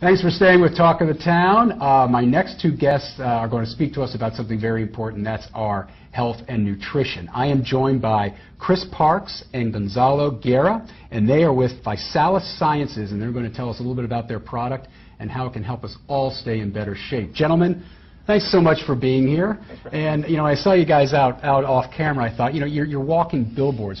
Thanks for staying with Talk of the Town. Uh, my next two guests uh, are going to speak to us about something very important. That's our health and nutrition. I am joined by Chris Parks and Gonzalo Guerra, and they are with Visalus Sciences, and they're going to tell us a little bit about their product and how it can help us all stay in better shape. Gentlemen, Thanks so much for being here. And you know, I saw you guys out out off camera. I thought, you know, you're you're walking billboards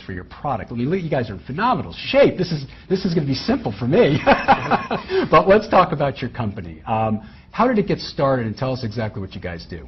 for your product. I mean, you guys are in phenomenal shape. This is this is going to be simple for me. but let's talk about your company. Um, how did it get started, and tell us exactly what you guys do.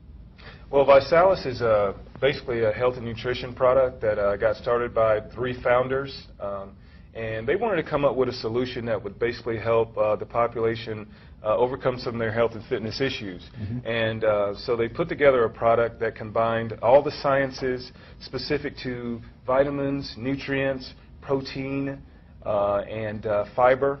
Well, Visalus is a, basically a health and nutrition product that uh, got started by three founders. Um, and they wanted to come up with a solution that would basically help uh, the population uh, overcome some of their health and fitness issues. Mm-hmm. And uh, so they put together a product that combined all the sciences specific to vitamins, nutrients, protein, uh, and uh, fiber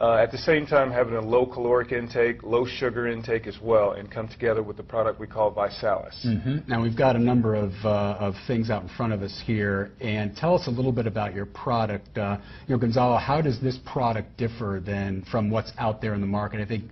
uh, at the same time having a low caloric intake, low sugar intake as well, and come together with the product we call Visalus. Mm-hmm. Now we've got a number of, uh, of things out in front of us here, and tell us a little bit about your product. Uh, you know, Gonzalo, how does this product differ than from what's out there in the market? I think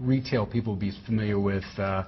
retail people will be familiar with, uh,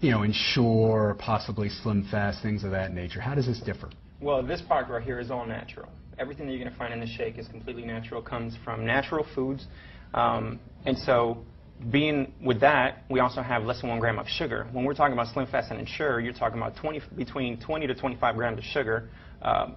you know, Ensure, possibly Slim Fast, things of that nature. How does this differ? Well, this product right here is all natural. Everything that you're going to find in the shake is completely natural, comes from natural foods. Um, and so being with that, we also have less than one gram of sugar. When we're talking about Slim Fast and Ensure, you're talking about 20, between 20 to 25 grams of sugar uh,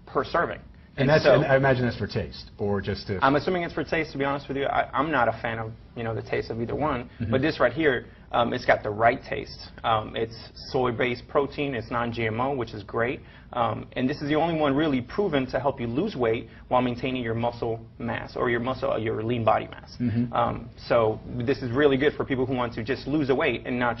per serving. And, and that's, so, and I imagine that's for taste, or just to... I'm assuming it's for taste, to be honest with you. I, am not a fan of, you know, the taste of either one. Mm -hmm. But this right here, um, it's got the right taste. Um, it's soy-based protein. It's non-GMO, which is great. Um, and this is the only one really proven to help you lose weight while maintaining your muscle mass or your muscle, your lean body mass. Mm -hmm. so this is really good for people who want to just lose the weight and not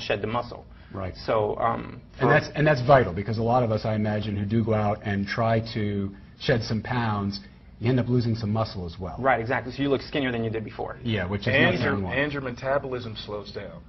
shed the muscle. Right. So, um, and that's and that's vital because a lot of us, I imagine, who do go out and try to shed some pounds, you end up losing some muscle as well. Right, exactly. So you look skinnier than you did before. Yeah, which is and your, and your metabolism slows down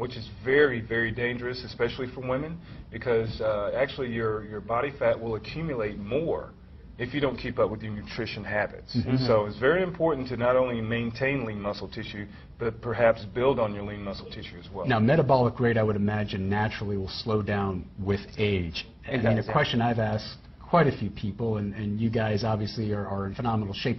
which is very, very dangerous, especially for women, because uh, actually your, your body fat will accumulate more if you don't keep up with your nutrition habits. Mm -hmm. So it's very important to not only maintain lean muscle tissue, but perhaps build on your lean muscle tissue as well. Now, metabolic rate, I would imagine, naturally will slow down with age. And, and a question I've asked quite a few people, and, and you guys obviously are, are in phenomenal shape.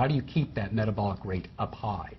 How do you keep that metabolic rate up high?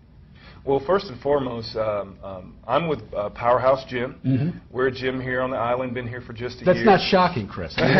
Well, first and foremost, um, um, I'm with uh, Powerhouse Gym. Mm -hmm. We're a gym here on the island. Been here for just a That's year. That's not shocking, Chris. there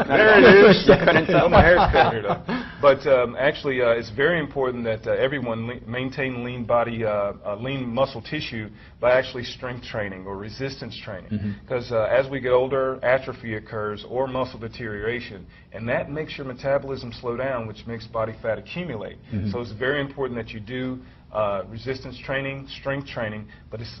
it is. couldn't tell my hair's though. But um, actually, uh, it's very important that uh, everyone le maintain lean body, uh, uh, lean muscle tissue by actually strength training or resistance training. Because mm -hmm. as we get older, atrophy occurs or muscle deterioration, and that makes your metabolism slow down, which makes body fat accumulate. Mm -hmm. So it's very important that you do uh, resistance training, strength training, but it's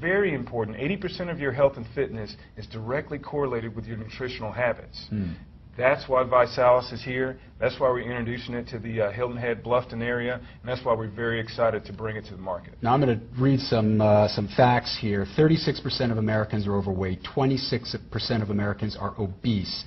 very important. 80% of your health and fitness is directly correlated with your nutritional habits. Mm. That's why Visalus is here. That's why we're introducing it to the uh, Hilton Head, Bluffton area, and that's why we're very excited to bring it to the market. Now I'm going to read some uh, some facts here. 36% of Americans are overweight. 26% of Americans are obese.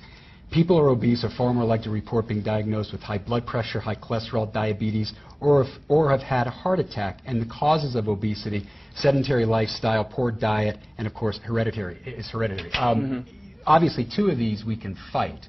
People who are obese are far more likely to report being diagnosed with high blood pressure, high cholesterol, diabetes, or, if, or have had a heart attack. And the causes of obesity, sedentary lifestyle, poor diet, and of course hereditary. It's hereditary. Um, mm -hmm. Obviously, two of these we can fight,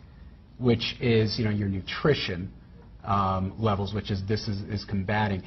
which is you know your nutrition um, levels, which is this is, is combating.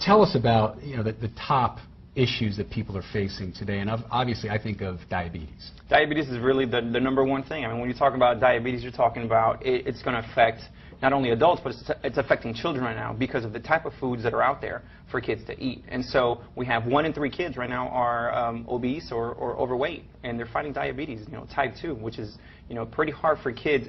Tell us about you know the, the top issues that people are facing today? And obviously, I think of diabetes. Diabetes is really the, the number one thing. I mean, when you talk about diabetes, you're talking about it, it's going to affect not only adults, but it's, it's affecting children right now because of the type of foods that are out there for kids to eat. And so we have one in three kids right now are um, obese or, or overweight, and they're fighting diabetes, you know, type 2, which is, you know, pretty hard for kids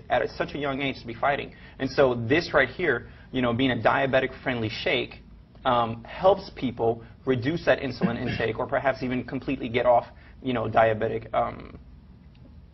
at a, such a young age to be fighting. And so this right here, you know, being a diabetic-friendly shake, um, helps people reduce that insulin intake or perhaps even completely get off, you know, diabetic um,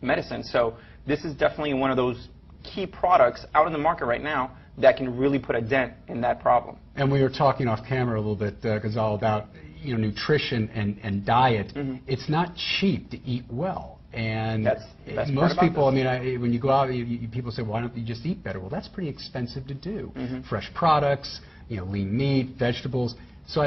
medicine. So this is definitely one of those key products out in the market right now that can really put a dent in that problem. And we were talking off camera a little bit, because uh, Gonzalo, about you know nutrition and, and diet. Mm -hmm. It's not cheap to eat well. And that's, that's most people, this. I mean, I, when you go out, you, you, people say, why don't you just eat better? Well, that's pretty expensive to do. Mm -hmm. Fresh products, you know, lean meat, vegetables. So I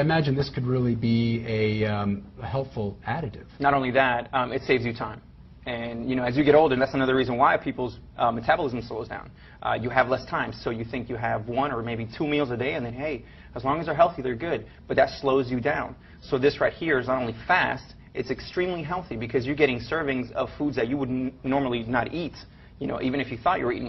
imagine this could really be a, um, a helpful additive. Not only that, um, it saves you time. And you know, as you get older, that's another reason why people's uh, metabolism slows down. Uh, you have less time, so you think you have one or maybe two meals a day, and then hey, as long as they're healthy, they're good. But that slows you down. So this right here is not only fast, it's extremely healthy because you're getting servings of foods that you would normally not eat. You know, even if you thought you were eating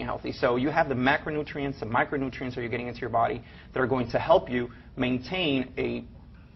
healthy. So you have the macronutrients, the micronutrients that you're getting into your body that are going to help you maintain a,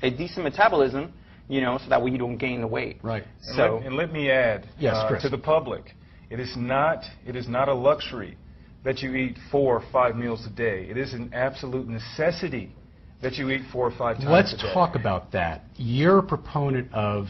a decent metabolism. You know, so that way you don't gain the weight. Right. And, So let, and let me add Yes, uh, to the public, it is not it is not a luxury that you eat four or five meals a day. It is an absolute necessity that you eat four or five times Let's a day. Let's talk about that. You're a proponent of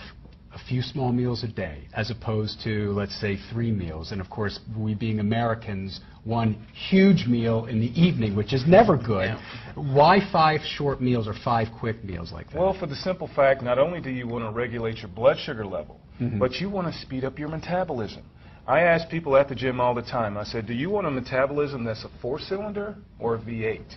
a few small meals a day as opposed to, let's say, three meals. And of course, we being Americans, one huge meal in the evening, which is never good. Why five short meals or five quick meals like that? Well, for the simple fact, not only do you want to regulate your blood sugar level, Mm-hmm. but you want to speed up your metabolism. I ask people at the gym all the time, I said, do you want a metabolism that's a four-cylinder or a V8?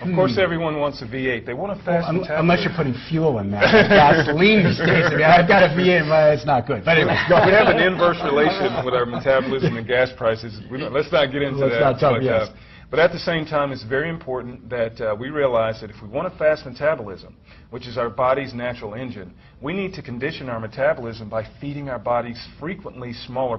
Of course, everyone wants a V8. They want a fast metabolism. unless you're putting fuel in that. gasoline these days. I mean, I've got a V8, but it's not good. But anyway, go we have an inverse relation with our metabolism and gas prices. We don't, let's not get into Let's that. not talk- but, yes. uh, but at the same time, it's very important that uh, we realize that if we want a fast metabolism, which is our body's natural engine, we need to condition our metabolism by feeding our bodies frequently smaller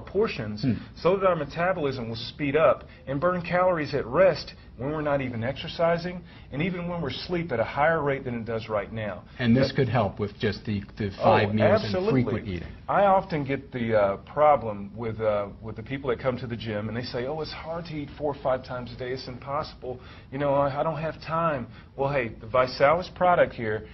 portions Hmm. so that our metabolism will speed up and burn calories at rest when we're not even exercising and even when we're asleep at a higher rate than it does right now. And this could help with just the, the five oh, meals absolutely. and frequent eating. I often get the uh, problem with uh, with the people that come to the gym and they say, "Oh, it's hard to eat four or five times a day. It's impossible. You know, I, I don't have time." Well, hey, the Visalus product here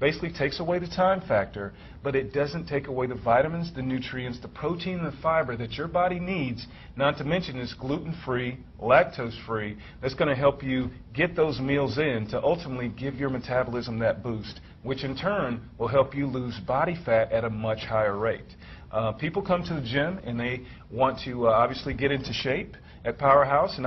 basically takes away the time factor, but it doesn't take away the vitamins, the nutrients, the protein, and the fiber that your body needs. Not to mention it's gluten-free, lactose-free. That's going to help you get those meals in to ultimately give your metabolism that boost, which in turn will help you lose body fat at a much higher rate. Uh, people come to the gym and they want to uh, obviously get into shape at Powerhouse, and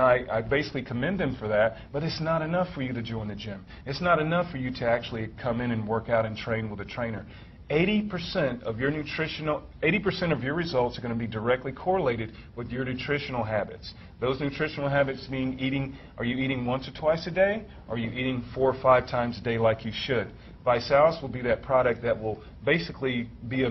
I, I basically commend them for that, but it's not enough for you to join the gym. It's not enough for you to actually come in and work out and train with a trainer. 80% of your nutritional, 80% of your results are going to be directly correlated with your nutritional habits. Those nutritional habits mean eating, are you eating once or twice a day? Are you eating four or five times a day like you should? Visalus will be that product that will basically be a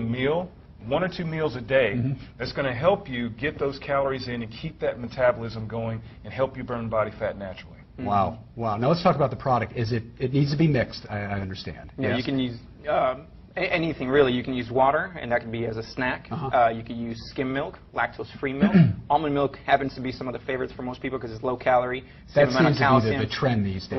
meal, one or two meals a day, that's going to help you get those calories in and keep that metabolism going and help you burn body fat naturally. Wow, wow. Now let's talk about the product. Is it? It needs to be mixed. I, I understand. Yeah, Yes? you can use um, a- anything really. You can use water, and that can be as a snack. Uh-huh. Uh, you can use skim milk, lactose-free milk. Almond milk happens to be some of the favorites for most people because it's low calorie, same That amount seems of to be calcium. the, the trend these days.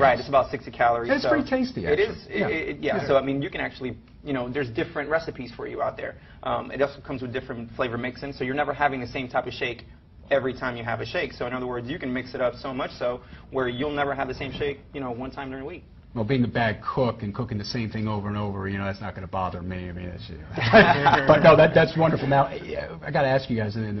Right, it's about 60 calories. It's so pretty tasty, It actually. is. it- Yeah. it- yeah. So I mean, you can actually, you know, there's different recipes for you out there. Um, it also comes with different flavor mixing, so you're never having the same type of shake every time you have a shake. So in other words, you can mix it up so much so where you'll never have the same shake, you know, one time during a week. Well, being a bad cook and cooking the same thing over and over, you know, that's not going to bother me. I mean, that's, you know. but no, that, that's wonderful. Now, I got to ask you guys in the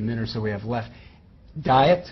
minute or so we have left. Diet,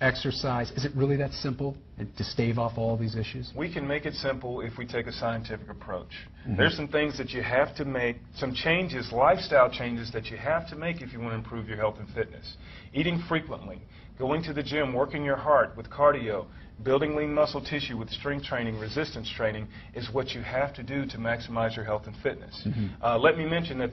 exercise, is it really that simple and to stave off all these issues? We can make it simple if we take a scientific approach. Mm-hmm. There's some things that you have to make, some changes, lifestyle changes that you have to make if you want to improve your health and fitness. Eating frequently, going to the gym, working your heart with cardio, building lean muscle tissue with strength training, resistance training is what you have to do to maximize your health and fitness. Mm-hmm. Uh, let me mention that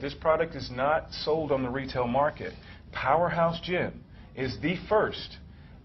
this product is not sold on the retail market. Powerhouse Gym is the first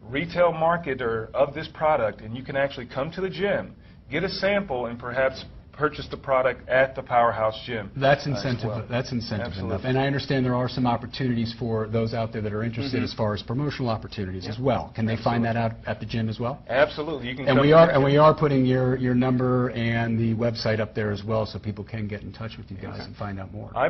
retail marketer of this product, and you can actually come to the gym, get a sample, and perhaps purchase the product at the Powerhouse Gym. That's incentive. well. That's incentive Absolutely. enough. And I understand there are some opportunities for those out there that are interested as far as promotional opportunities as well. Can they find that out at the gym as well? Absolutely, you can. And we are and we are putting your your number and the website up there as well, so people can get in touch with you guys and find out more. I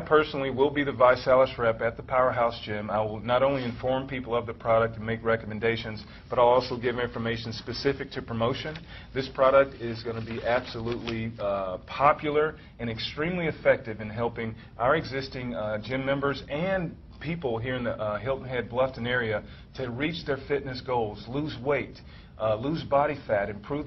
personally will be the Visalus rep at the Powerhouse Gym. I will not only inform people of the product and make recommendations, but I'll also give information specific to promotion. This product is going to be absolutely uh, popular and extremely effective in helping our existing uh, gym members and people here in the uh, Hilton Head Bluffton area to reach their fitness goals, lose weight, uh, lose body fat, improve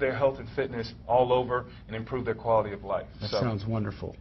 their health and fitness all over, and improve their quality of life. That So- sounds wonderful.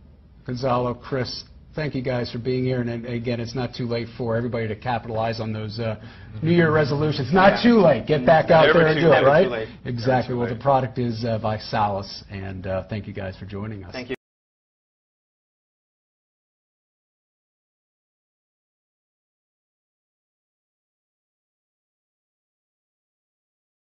Gonzalo, Chris, thank you guys for being here. And again, it's not too late for everybody to capitalize on those uh, New Year resolutions. Not too late. Get back out Never there and too- do it, right? Exactly. Well, the product is uh, Visalus, and uh, thank you guys for joining us. Thank you.